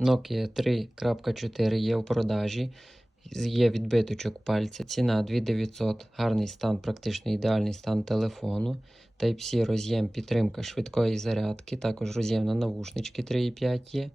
Nokia 3.4 є в продажі. Є відбиточок пальця. Ціна 2900. Гарний стан, практично ідеальний стан телефону. Type-C роз'єм, підтримка швидкої зарядки. Також роз'єм на навушнички 3.5 є.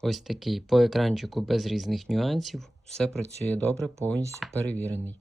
Ось такий. По екранчику без різних нюансів. Все працює добре, повністю перевірений.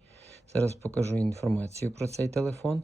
Зараз покажу інформацію про цей телефон.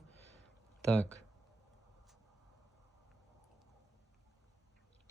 Так.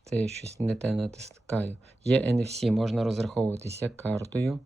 Це я щось не те натискаю. Є NFC, можна розраховуватися картою.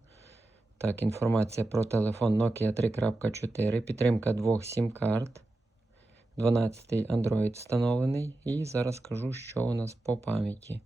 Так, інформація про телефон Nokia 3.4, підтримка двох SIM-карт. 12 Android встановлений. І зараз скажу, що у нас по пам'яті.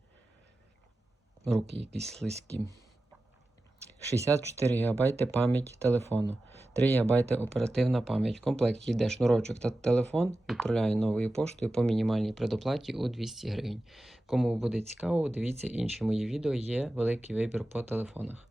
Руки якісь слизькі. 64 ГБ пам'ять телефону. 3 ГБ оперативна пам'ять. В комплекті йде шнурочок та телефон. Відправляю новою поштою по мінімальній предоплаті у 200 гривень. Кому буде цікаво, дивіться інші мої відео. Є великий вибір по телефонах.